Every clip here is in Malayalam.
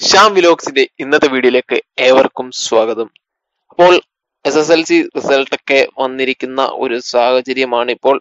ശ്യാം വിലോക്സിന്റെ ഇന്നത്തെ വീഡിയോയിലേക്ക് ഏവർക്കും സ്വാഗതം. അപ്പോൾ S S L C result ഒക്കെ വന്നിരിക്കുന്ന ഒരു സാഹചര്യമാണ് ഇപ്പോൾ.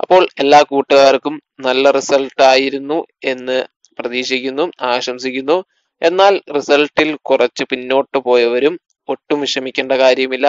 അപ്പോൾ എല്ലാ കൂട്ടുകാർക്കും നല്ല റിസൾട്ട് ആയിരുന്നു എന്ന് പ്രതീക്ഷിക്കുന്നു ആശംസിക്കുന്നു. എന്നാൽ റിസൾട്ടിൽ കുറച്ച് പിന്നോട്ട് പോയവരും ഒട്ടും വിഷമിക്കേണ്ട കാര്യമില്ല.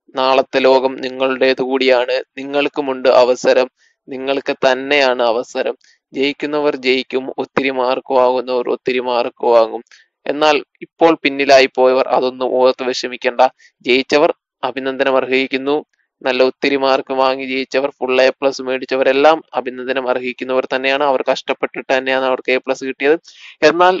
നാളത്തെ ലോകം നിങ്ങളുടേത് കൂടിയാണ് നിങ്ങൾക്കുമുണ്ട് അവസരം. നിങ്ങൾക്ക് തന്നെയാണ് അവസരം. ജയിക്കുന്നവർ ജയിക്കും ഒത്തിരി മാർക്ക് വാങ്ങുന്നവർ ഒത്തിരി മാർക്ക് വാങ്ങും. എന്നാൽ ഇപ്പോൾ പിന്നിലായി പോയവർ അതൊന്നും ഓർത്ത് വിഷമിക്കേണ്ട. ജയിച്ചവർ അഭിനന്ദനം അർഹിക്കുന്നു. നല്ല ഒത്തിരി മാർക്ക് വാങ്ങി ജയിച്ചവർ ഫുൾ എ പ്ലസ് മേടിച്ചവരെല്ലാം അഭിനന്ദനം അർഹിക്കുന്നവർ തന്നെയാണ്. അവർ കഷ്ടപ്പെട്ടിട്ട് തന്നെയാണ് അവർക്ക് എ പ്ലസ് കിട്ടിയത്. എന്നാൽ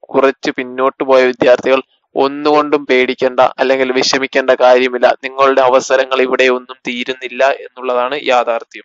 കുറച്ച് പിന്നോട്ട് പോയ വിദ്യാർത്ഥികൾ ഒന്നുകൊണ്ടും പേടിക്കേണ്ട അല്ലെങ്കിൽ വിഷമിക്കേണ്ട കാര്യമില്ല. നിങ്ങളുടെ അവസരങ്ങൾ ഇവിടെ ഒന്നും തീരുന്നില്ല എന്നുള്ളതാണ് യാഥാർത്ഥ്യം.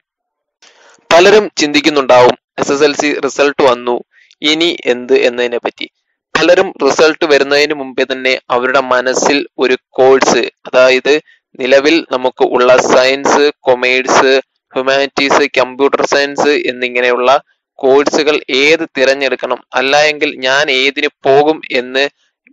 പലരും ചിന്തിക്കുന്നുണ്ടാവും S S L C result വന്നു. ഇനി എന്ത് എന്നതിനെ പറ്റി. പലരും റിസൾട്ട് വരുന്നതിന് മുമ്പേ തന്നെ അവരുടെ മനസ്സിൽ ഒരു കോഴ്സ് അതായത് നിലവിൽ നമുക്ക് ഉള്ള science commerce humanities computer science എന്നിങ്ങനെയുള്ള കോഴ്സുകൾ ഏത് തിരഞ്ഞെടുക്കണം അല്ല എങ്കിൽ ഞാൻ ഏതിന് പോകും എന്ന്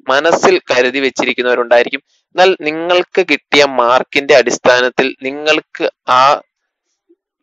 മനസ്സിൽ കരുതി വെച്ചിരിക്കുന്നവരുണ്ടായിരിക്കും. എന്നാൽ നിങ്ങൾക്ക് കിട്ടിയ മാർക്കിന്റെ അടിസ്ഥാനത്തിൽ നിങ്ങൾക്ക് ആ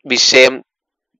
വിഷയം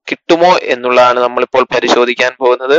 കിട്ടുമോ എന്നുള്ളതാണ് നമ്മളിപ്പോൾ പരിശോധിക്കാൻ പോകുന്നത്.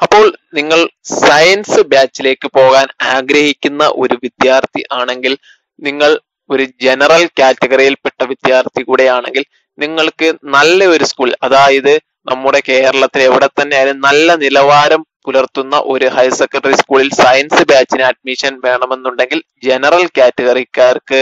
അപ്പോൾ നിങ്ങൾ സയൻസ് ബാച്ചിലേക്ക് പോകാൻ ആഗ്രഹിക്കുന്ന ഒരു വിദ്യാർത്ഥി ആണെങ്കിൽ നിങ്ങൾ ഒരു ജനറൽ കാറ്റഗറിയിൽപ്പെട്ട വിദ്യാർത്ഥി കൂടെയാണെങ്കിൽ നിങ്ങൾക്ക് നല്ല ഒരു സ്കൂൾ അതായത് നമ്മുടെ കേരളത്തിൽ എവിടെ തന്നെ ആയാലും നല്ല നിലവാരം പുലർത്തുന്ന ഒരു ഹയർ സെക്കൻഡറി സ്കൂളിൽ സയൻസ് ബാച്ചിന് അഡ്മിഷൻ വേണമെന്നുണ്ടെങ്കിൽ ജനറൽ കാറ്റഗറിക്കാർക്ക്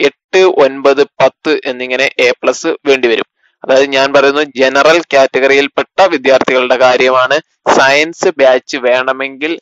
എട്ട് ഒൻപത് പത്ത് എന്നിങ്ങനെ എ പ്ലസ് വേണ്ടിവരും അതായത് ഞാൻ പറയുന്നു ജനറൽ കാറ്റഗറിയിൽപ്പെട്ട വിദ്യാർത്ഥികളുടെ കാര്യമാണ് സയൻസ് ബാച്ച് വേണമെങ്കിൽ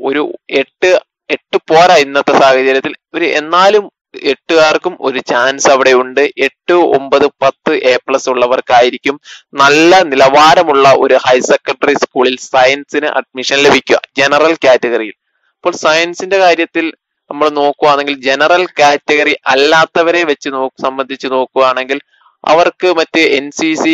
ഒരു എട്ട് എട്ട് പോരാ ഇന്നത്തെ സാഹചര്യത്തിൽ. ഒരു എന്നാലും എട്ടുകാർക്കും ഒരു ചാൻസ് അവിടെ ഉണ്ട്. എട്ട് ഒമ്പത് പത്ത് എ പ്ലസ് ഉള്ളവർക്കായിരിക്കും നല്ല നിലവാരമുള്ള ഒരു ഹയർ സെക്കൻഡറി സ്കൂളിൽ സയൻസിന് അഡ്മിഷൻ ലഭിക്കുക ജനറൽ കാറ്റഗറിയിൽ അപ്പോൾ സയൻസിന്റെ കാര്യത്തിൽ നമ്മൾ നോക്കുകയാണെങ്കിൽ ജനറൽ കാറ്റഗറി അല്ലാത്തവരെ വെച്ച് നോ സംബന്ധിച്ച് നോക്കുകയാണെങ്കിൽ അവർക്ക് മറ്റ് N C C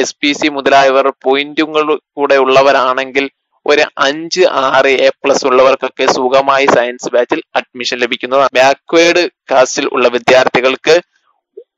S P C മുതലായവർ പോയിന്റുകൾ കൂടെ ഉള്ളവരാണെങ്കിൽ ഒരു അഞ്ച് ആറ് എ പ്ലസ് ഉള്ളവർക്കൊക്കെ സുഖമായി സയൻസ് ബാച്ചിൽ അഡ്മിഷൻ ലഭിക്കുന്നതാണ്. ബാക്ക്വേർഡ് കാസ്റ്റിൽ ഉള്ള വിദ്യാർത്ഥികൾക്ക്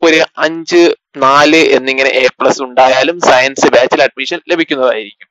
ഒരു അഞ്ച് നാല് എന്നിങ്ങനെ എ പ്ലസ് ഉണ്ടായാലും സയൻസ് ബാച്ചിൽ അഡ്മിഷൻ ലഭിക്കുന്നതായിരിക്കും.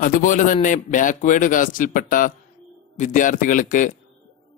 അതുപോലെ തന്നെ ബാക്ക്വേർഡ് കാസ്റ്റിൽപ്പെട്ട വിദ്യാർത്ഥികൾക്ക്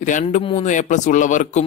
രണ്ടും മൂന്നും എ പ്ലസ് ഉള്ളവർക്കും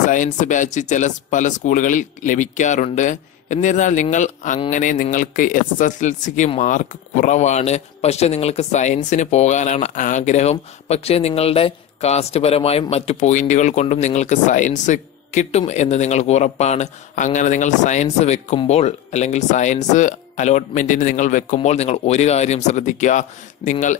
സയൻസ് ബാച്ച് ചില പല സ്കൂളുകളിൽ ലഭിക്കാറുണ്ട്. എന്നിരുന്നാൽ നിങ്ങൾ അങ്ങനെ നിങ്ങൾക്ക് എസ് എസ് എൽ സിക്ക് മാർക്ക് കുറവാണ്. പക്ഷെ നിങ്ങൾക്ക് സയൻസിന് പോകാനാണ് ആഗ്രഹം. പക്ഷേ നിങ്ങളുടെ കാസ്റ്റ് പരമായും മറ്റു പോയിന്റുകൾ കൊണ്ടും നിങ്ങൾക്ക് സയൻസ് കിട്ടും എന്ന് നിങ്ങൾക്ക് ഉറപ്പാണ്. അങ്ങനെ നിങ്ങൾ സയൻസ് വെക്കുമ്പോൾ അല്ലെങ്കിൽ സയൻസ് അലോട്ട്മെന്റിന് നിങ്ങൾ വെക്കുമ്പോൾ നിങ്ങൾ ഒരു കാര്യം ശ്രദ്ധിക്കുക. നിങ്ങൾ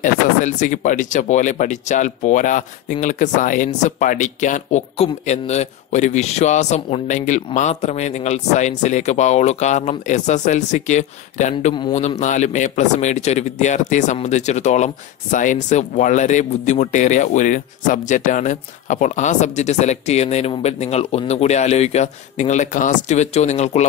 എസ് എസ് എൽ സിക്ക് പഠിച്ച പോലെ പഠിച്ചാൽ പോരാ. നിങ്ങൾക്ക് സയൻസ് പഠിക്കാൻ ഒക്കും എന്ന് ഒരു വിശ്വാസം ഉണ്ടെങ്കിൽ മാത്രമേ നിങ്ങൾ സയൻസിലേക്ക് പോവുള്ളൂ കാരണം എസ് എസ് എൽ സിക്ക് രണ്ടും മൂന്നും നാലും എ പ്ലസ് മേടിച്ച ഒരു വിദ്യാർത്ഥിയെ സംബന്ധിച്ചിടത്തോളം സയൻസ് വളരെ ബുദ്ധിമുട്ടേറിയ ഒരു സബ്ജക്റ്റാണ് അപ്പോൾ ആ സബ്ജക്റ്റ് സെലക്ട് ചെയ്യുന്നതിന് മുമ്പിൽ നിങ്ങൾ ഒന്നുകൂടി ആലോചിക്കുക. നിങ്ങളുടെ കാസ്റ്റ് വെച്ചോ നിങ്ങൾക്കുള്ള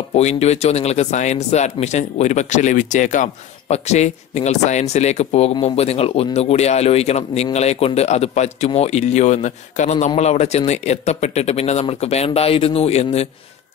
പോയിന്റ് വെച്ചോ നിങ്ങൾക്ക് സയൻസ് അഡ്മിഷൻ ഒരുപക്ഷെ ലഭിച്ചേക്കാം. പക്ഷേ നിങ്ങൾ സയൻസിലേക്ക് പോകും മുമ്പ് നിങ്ങൾ ഒന്നുകൂടി ആലോചിക്കണം നിങ്ങളെ കൊണ്ട് അത് പറ്റുമോ ഇല്ലയോ എന്ന്. കാരണം നമ്മൾ അവിടെ ചെന്ന് എത്തപ്പെട്ടിട്ട് പിന്നെ നമ്മൾക്ക് വേണ്ടായിരുന്നു എന്ന്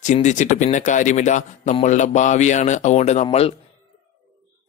ചിന്തിച്ചിട്ട് പിന്നെ കാര്യമില്ല. നമ്മളുടെ ഭാവിയാണ്. അതുകൊണ്ട് നമ്മൾ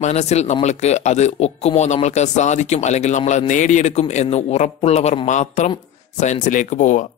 മനസ്സിൽ നമ്മൾക്ക് അത് ഒക്കുമോ നമ്മൾക്ക് സാധിക്കും അല്ലെങ്കിൽ നമ്മൾ അത് നേടിയെടുക്കും എന്ന് ഉറപ്പുള്ളവർ മാത്രം സയൻസിലേക്ക് പോവുക.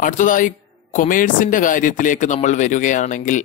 അടുത്തതായി കൊമേഴ്സിന്റെ കാര്യത്തിലേക്ക് നമ്മൾ വരികയാണെങ്കിൽ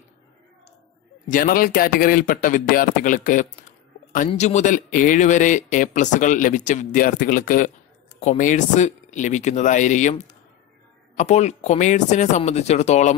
ജനറൽ കാറ്റഗറിയിൽപ്പെട്ട വിദ്യാർത്ഥികൾക്ക് അഞ്ച് മുതൽ ഏഴ് വരെ എ പ്ലസുകൾ ലഭിച്ച വിദ്യാർത്ഥികൾക്ക് കൊമേഴ്സ് ലഭിക്കുന്നതായിരിക്കും. അപ്പോൾ കൊമേഴ്സിനെ സംബന്ധിച്ചിടത്തോളം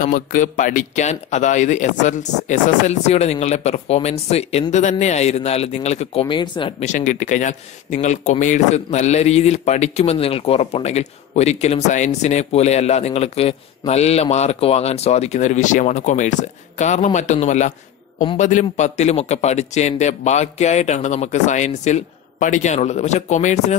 നമുക്ക് പഠിക്കാൻ അതായത് S L S S L സിയുടെ നിങ്ങളുടെ പെർഫോമൻസ് എന്ത് തന്നെ ആയിരുന്നാലും നിങ്ങൾക്ക് കൊമേഴ്സിന് അഡ്മിഷൻ കിട്ടിക്കഴിഞ്ഞാൽ നിങ്ങൾ കൊമേഴ്സ് നല്ല രീതിയിൽ പഠിക്കുമെന്ന് നിങ്ങൾക്ക് ഉറപ്പുണ്ടെങ്കിൽ ഒരിക്കലും സയൻസിനെ പോലെയല്ല നിങ്ങൾക്ക് നല്ല മാർക്ക് വാങ്ങാൻ സാധിക്കുന്ന ഒരു വിഷയമാണ് കൊമേഴ്സ് കാരണം മറ്റൊന്നുമല്ല ഒമ്പതിലും പത്തിലും ഒക്കെ പഠിച്ചതിന്റെ ബാക്കിയായിട്ടാണ് നമുക്ക് സയൻസിൽ പഠിക്കാനുള്ളത്. പക്ഷെ കൊമേഴ്സിനെ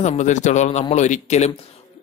സംബന്ധിച്ചിടത്തോളം നമ്മൾ ഒരിക്കലും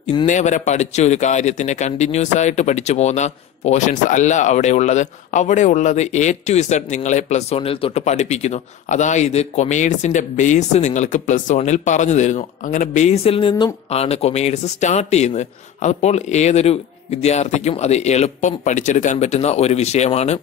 ഇന്നേ വരെ പഠിച്ച ഒരു കാര്യത്തിനെ കണ്ടിന്യൂസ് ആയിട്ട് പഠിച്ചു പോകുന്ന പോർഷൻസ് അല്ല അവിടെ ഉള്ളത്. അവിടെ ഉള്ളത് എ ടു ഇസഡ് നിങ്ങളെ പ്ലസ് വണ്ണിൽ തൊട്ട് പഠിപ്പിക്കുന്നു. അതായത് കൊമേഴ്സിന്റെ ബേസ് നിങ്ങൾക്ക് പ്ലസ് വണ്ണിൽ പറഞ്ഞു തരുന്നു. അങ്ങനെ ബേസിൽ നിന്നും ആണ് കൊമേഴ്സ് സ്റ്റാർട്ട് ചെയ്യുന്നത്. അപ്പോൾ ഏതൊരു വിദ്യാർത്ഥിക്കും അത് എളുപ്പം പഠിച്ചെടുക്കാൻ പറ്റുന്ന ഒരു വിഷയമാണ്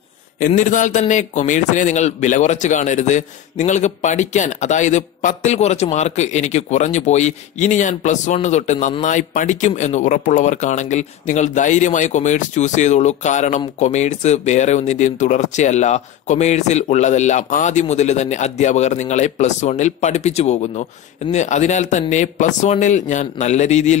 എന്നിരുന്നാൽ തന്നെ കൊമേഴ്സിനെ നിങ്ങൾ വില കുറച്ച് കാണരുത്. നിങ്ങൾക്ക് പഠിക്കാൻ അതായത് പത്തിൽ കുറച്ച് മാർക്ക് എനിക്ക് കുറഞ്ഞു പോയി. ഇനി ഞാൻ പ്ലസ് വണ്ണ് തൊട്ട് നന്നായി പഠിക്കും എന്ന് ഉറപ്പുള്ളവർക്കാണെങ്കിൽ നിങ്ങൾ ധൈര്യമായി കൊമേഴ്സ് ചൂസ് ചെയ്തോളൂ. കാരണം കൊമേഴ്സ് വേറെ ഒന്നിന്റെയും തുടർച്ചയല്ല. കൊമേഴ്സിൽ ഉള്ളതെല്ലാം ആദ്യം മുതൽ തന്നെ അധ്യാപകർ നിങ്ങളെ പ്ലസ് വണ്ണിൽ പഠിപ്പിച്ചു പോകുന്നു. എന്ന് അതിനാൽ തന്നെ പ്ലസ് വണ്ണിൽ ഞാൻ നല്ല രീതിയിൽ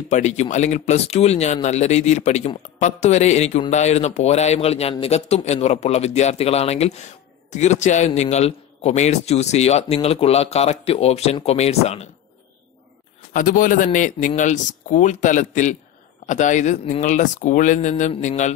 പഠിക്കും. അല്ലെങ്കിൽ പ്ലസ് ടുവിൽ ഞാൻ നല്ല രീതിയിൽ പഠിക്കും. പത്ത് വരെ എനിക്ക് ഉണ്ടായിരുന്ന പോരായ്മകൾ ഞാൻ നികത്തും എന്നുറപ്പുള്ള വിദ്യാർത്ഥികളാണെങ്കിൽ തീർച്ചയായും നിങ്ങൾ കൊമേഴ്സ് ചൂസ് ചെയ്യുക. നിങ്ങൾക്കുള്ള കറക്റ്റ് ഓപ്ഷൻ കൊമേഴ്സ് ആണ്. അതുപോലെ തന്നെ നിങ്ങൾ സ്കൂൾ തലത്തിൽ അതായത് നിങ്ങളുടെ സ്കൂളിൽ നിന്നും നിങ്ങൾ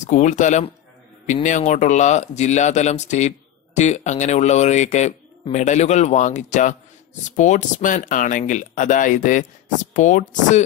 സ്കൂൾ തലം പിന്നെ അങ്ങോട്ടുള്ള ജില്ലാതലം സ്റ്റേറ്റ് അങ്ങനെയുള്ളവരെയൊക്കെ മെഡലുകൾ വാങ്ങിച്ച സ്പോർട്സ്മാൻ ആണെങ്കിൽ അതായത് സ്പോർട്സ്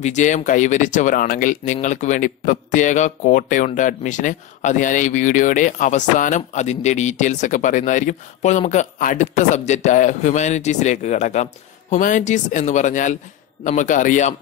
വിജയം കൈവരിച്ചവരാണെങ്കിൽ നിങ്ങൾക്ക് വേണ്ടി പ്രത്യേക കോട്ടയുണ്ട് അഡ്മിഷന്. അത് ഞാൻ ഈ വീഡിയോയുടെ അവസാനം അതിന്റെ ഡീറ്റെയിൽസ് ഒക്കെ പറയുന്നതായിരിക്കും. അപ്പോൾ നമുക്ക് അടുത്ത സബ്ജക്റ്റ് സബ്ജക്റ്റായ ഹ്യൂമാനിറ്റീസിലേക്ക് കിടക്കാം. ഹ്യൂമാനിറ്റീസ് എന്ന് പറഞ്ഞാൽ നമുക്കറിയാം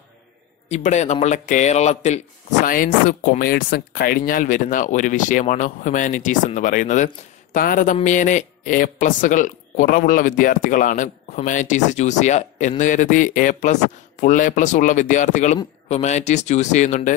ഇവിടെ നമ്മളുടെ കേരളത്തിൽ സയൻസ് കൊമേഴ്സും കഴിഞ്ഞാൽ വരുന്ന ഒരു വിഷയമാണ് ഹ്യൂമാനിറ്റീസ് എന്ന് പറയുന്നത്. താരതമ്യേന എ പ്ലസുകൾ കുറവുള്ള വിദ്യാർത്ഥികളാണ് ഹ്യൂമാനിറ്റീസ് ചൂസ് ചെയ്യുക എന്ന് കരുതി A plus full A plus ഉള്ള വിദ്യാർത്ഥികളും ഹ്യൂമാനിറ്റീസ് ചൂസ് ചെയ്യുന്നുണ്ട്.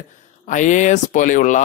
ഐ എ എസ് പോലെയുള്ള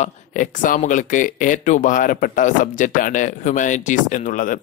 എക്സാമുകൾക്ക് ഏറ്റവും ഉപകാരപ്പെട്ട സബ്ജക്റ്റാണ് ഹ്യൂമാനിറ്റീസ് എന്നുള്ളത്.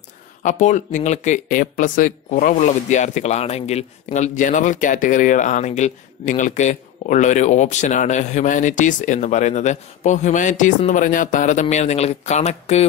അപ്പോൾ നിങ്ങൾക്ക് എ പ്ലസ് കുറവുള്ള വിദ്യാർത്ഥികളാണെങ്കിൽ നിങ്ങൾ ജനറൽ കാറ്റഗറികൾ ആണെങ്കിൽ നിങ്ങൾക്ക് ഉള്ള ഒരു ഓപ്ഷനാണ് ഹ്യൂമാനിറ്റീസ് എന്ന് പറയുന്നത്. അപ്പോൾ ഹ്യൂമാനിറ്റീസ് എന്ന് പറഞ്ഞാൽ താരതമ്യേന നിങ്ങൾക്ക് കണക്ക്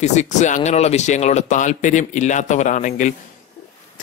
ഫിസിക്സ് അങ്ങനെയുള്ള വിഷയങ്ങളോട് താല്പര്യം ഇല്ലാത്തവരാണെങ്കിൽ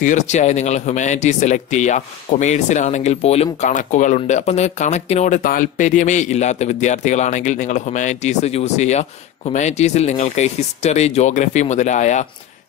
തീർച്ചയായും നിങ്ങൾ ഹ്യൂമാനിറ്റി സെലക്ട് ചെയ്യുക. കൊമേഴ്സിലാണെങ്കിൽ പോലും കണക്കുകളുണ്ട്. അപ്പം നിങ്ങൾ കണക്കിനോട് താല്പര്യമേ ഇല്ലാത്ത വിദ്യാർത്ഥികളാണെങ്കിൽ നിങ്ങൾ ഹ്യൂമാനിറ്റീസ് ചൂസ് ചെയ്യുക. ഹ്യൂമാനിറ്റീസിൽ നിങ്ങൾക്ക് ഹിസ്റ്ററി ജോഗ്രഫി മുതലായ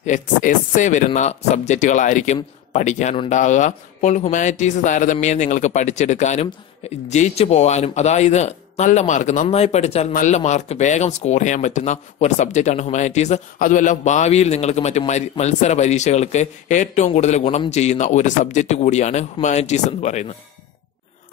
എസ് എസ് എ വരുന്ന സബ്ജക്റ്റുകളായിരിക്കും പഠിക്കാനുണ്ടാകുക അപ്പോൾ ഹ്യൂമാനിറ്റീസ് താരതമ്യം നിങ്ങൾക്ക് പഠിച്ചെടുക്കാനും ജയിച്ചു പോകാനും അതായത് നല്ല മാർക്ക് നന്നായി പഠിച്ചാൽ നല്ല മാർക്ക് വേഗം സ്കോർ ചെയ്യാൻ പറ്റുന്ന ഒരു സബ്ജക്റ്റാണ് ഹ്യൂമാനിറ്റീസ് അതുമല്ല ഭാവിയിൽ നിങ്ങൾക്ക് മറ്റ് മത്സര പരീക്ഷകൾക്ക് ഏറ്റവും കൂടുതൽ ഗുണം ചെയ്യുന്ന ഒരു സബ്ജക്റ്റ് കൂടിയാണ് ഹ്യൂമാനിറ്റീസ് എന്ന് പറയുന്നത്.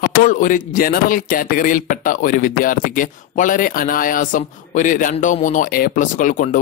അപ്പോൾ ഒരു ജനറൽ കാറ്റഗറിയിൽപ്പെട്ട ഒരു വിദ്യാർത്ഥിക്ക് വളരെ അനായാസം ഒരു രണ്ടോ മൂന്നോ എ പ്ലസുകൾ കൊണ്ട്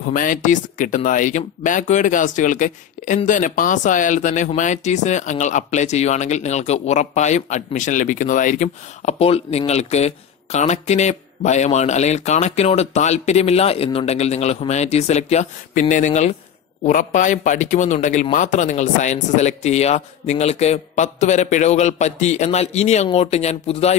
ഹ്യൂമാനിറ്റീസ് കിട്ടുന്നതായിരിക്കും. ബാക്ക്വേർഡ് കാസ്റ്റുകൾക്ക് എന്ത് തന്നെ പാസ്സായാൽ തന്നെ ഹ്യൂമാനിറ്റീസിന് നിങ്ങൾ അപ്ലൈ ചെയ്യുവാണെങ്കിൽ നിങ്ങൾക്ക് ഉറപ്പായും അഡ്മിഷൻ ലഭിക്കുന്നതായിരിക്കും. അപ്പോൾ നിങ്ങൾക്ക് കണക്കിനെ ഭയമാണ്. അല്ലെങ്കിൽ കണക്കിനോട് താല്പര്യമില്ല എന്നുണ്ടെങ്കിൽ നിങ്ങൾ ഹ്യൂമാനിറ്റീസ് സെലക്ട് ചെയ്യുക. പിന്നെ നിങ്ങൾ ഉറപ്പായും പഠിക്കുമെന്നുണ്ടെങ്കിൽ മാത്രം നിങ്ങൾ സയൻസ് സെലക്ട് ചെയ്യുക. നിങ്ങൾക്ക് പത്ത് വരെ പിഴവുകൾ പറ്റി എന്നാൽ ഇനി അങ്ങോട്ട് ഞാൻ പുതുതായി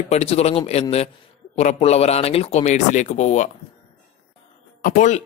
പഠിച്ചു തുടങ്ങും എന്ന് ഉറപ്പുള്ളവരാണെങ്കിൽ കൊമേഴ്സിലേക്ക് പോവുക. അപ്പോൾ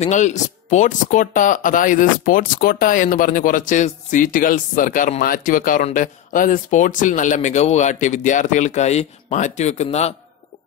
നിങ്ങൾ സ്പോർട്സ് കോട്ട അതായത് സ്പോർട്സ് കോട്ട എന്ന് പറഞ്ഞ് കുറച്ച് സീറ്റുകൾ സർക്കാർ മാറ്റിവെക്കാറുണ്ട്. അതായത് സ്പോർട്സിൽ നല്ല മികവ് കാട്ടിയ വിദ്യാർത്ഥികൾക്കായി മാറ്റിവെക്കുന്ന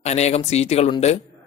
അനേകം സീറ്റുകളുണ്ട്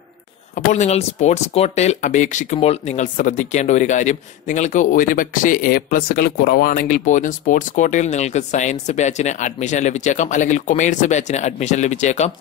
അപ്പോൾ നിങ്ങൾ സ്പോർട്സ് കോട്ടയിൽ അപേക്ഷിക്കുമ്പോൾ നിങ്ങൾ ശ്രദ്ധിക്കേണ്ട ഒരു കാര്യം. നിങ്ങൾക്ക് ഒരുപക്ഷെ എ പ്ലസുകൾ കുറവാണെങ്കിൽ പോലും സ്പോർട്സ് കോട്ടയിൽ നിങ്ങൾക്ക് സയൻസ് ബാച്ചിന് അഡ്മിഷൻ ലഭിച്ചേക്കാം അല്ലെങ്കിൽ കൊമേഴ്സ് ബാച്ചിന് അഡ്മിഷൻ ലഭിച്ചേക്കാം.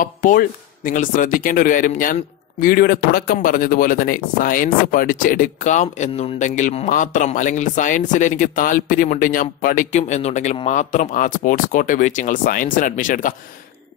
അപ്പോൾ നിങ്ങൾ ശ്രദ്ധിക്കേണ്ട ഒരു കാര്യം. ഞാൻ വീഡിയോയുടെ തുടക്കം പറഞ്ഞതുപോലെ തന്നെ സയൻസ് പഠിച്ചെടുക്കാം എന്നുണ്ടെങ്കിൽ മാത്രം അല്ലെങ്കിൽ സയൻസിൽ എനിക്ക് താല്പര്യമുണ്ട് ഞാൻ പഠിക്കും എന്നുണ്ടെങ്കിൽ മാത്രം ആ സ്പോർട്സ് കോട്ട ഉപയോഗിച്ച് നിങ്ങൾ സയൻസിന് അഡ്മിഷൻ എടുക്കാം.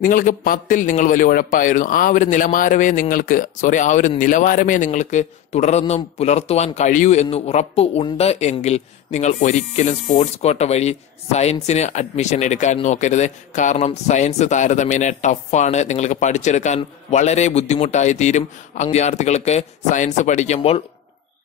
നിങ്ങൾക്ക് പത്തിൽ നിങ്ങൾ വലിയ ഉഴപ്പായിരുന്നു. ആ ഒരു നിലവാരമേ നിങ്ങൾക്ക് സോറി ആ ഒരു നിലവാരമേ നിങ്ങൾക്ക് തുടർന്നും പുലർത്തുവാൻ കഴിയൂ എന്ന് ഉറപ്പ് ഉണ്ട് എങ്കിൽ നിങ്ങൾ ഒരിക്കലും സ്പോർട്സ് കോട്ട വഴി സയൻസിന് അഡ്മിഷൻ എടുക്കാൻ നോക്കരുത്. കാരണം സയൻസ് താരതമ്യേന ടഫാണ് നിങ്ങൾക്ക് പഠിച്ചെടുക്കാൻ വളരെ ബുദ്ധിമുട്ടായി തീരും. വിദ്യാർത്ഥികൾക്ക് സയൻസ് പഠിക്കുമ്പോൾ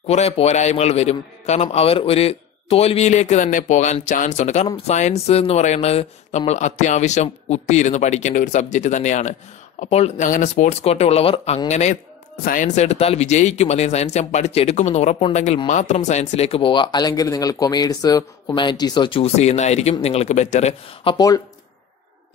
കുറെ പോരായ്മകൾ വരും. കാരണം അവർ ഒരു തോൽവിയിലേക്ക് തന്നെ പോകാൻ ചാൻസ് ഉണ്ട്. കാരണം സയൻസ് എന്ന് പറയുന്നത് നമ്മൾ അത്യാവശ്യം കുത്തിയിരുന്ന് പഠിക്കേണ്ട ഒരു സബ്ജക്റ്റ് തന്നെയാണ്. അപ്പോൾ അങ്ങനെ സ്പോർട്സ് കോട്ട ഉള്ളവർ അങ്ങനെ സയൻസ് എടുത്താൽ വിജയിക്കും. അല്ലെങ്കിൽ സയൻസ് ഞാൻ പഠിച്ചെടുക്കുമെന്ന് ഉറപ്പുണ്ടെങ്കിൽ മാത്രം സയൻസിലേക്ക് പോവുക. അല്ലെങ്കിൽ നിങ്ങൾ കൊമേഴ്സ് ഹ്യൂമാനിറ്റീസോ ചൂസ് ചെയ്യുന്നതായിരിക്കും നിങ്ങൾക്ക് ബെറ്റർ അപ്പോൾ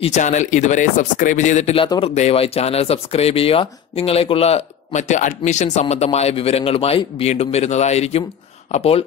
ഈ ചാനൽ ഇതുവരെ സബ്സ്ക്രൈബ് ചെയ്തിട്ടില്ലാത്തവർ ദയവായി ചാനൽ സബ്സ്ക്രൈബ് ചെയ്യുക. നിങ്ങളേക്കുള്ള മറ്റ് അഡ്മിഷൻ സംബന്ധമായ വിവരങ്ങളുമായി വീണ്ടും വരുന്നതായിരിക്കും. അപ്പോൾ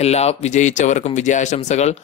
എല്ലാ വിജയിച്ചവർക്കും വിജയാശംസകൾ.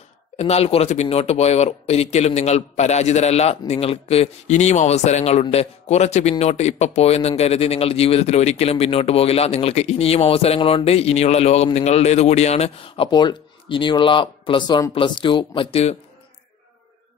എന്നാൽ കുറച്ച് പിന്നോട്ട് പോയവർ ഒരിക്കലും നിങ്ങൾ പരാജിതരല്ല. നിങ്ങൾക്ക് ഇനിയും അവസരങ്ങളുണ്ട്. കുറച്ച് പിന്നോട്ട് ഇപ്പൊ പോയെന്നും കരുതി നിങ്ങൾ ജീവിതത്തിൽ ഒരിക്കലും പിന്നോട്ട് പോകില്ല. നിങ്ങൾക്ക് ഇനിയും അവസരങ്ങളുണ്ട്. ഇനിയുള്ള ലോകം നിങ്ങളുടേത് കൂടിയാണ്. അപ്പോൾ ഇനിയുള്ള പ്ലസ് വൺ പ്ലസ് ടു മറ്റ്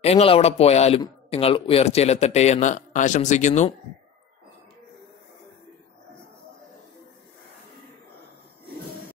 ഞങ്ങൾ എവിടെ പോയാലും നിങ്ങൾ ഉയർച്ചയിലെത്തട്ടെ എന്ന് ആശംസിക്കുന്നു.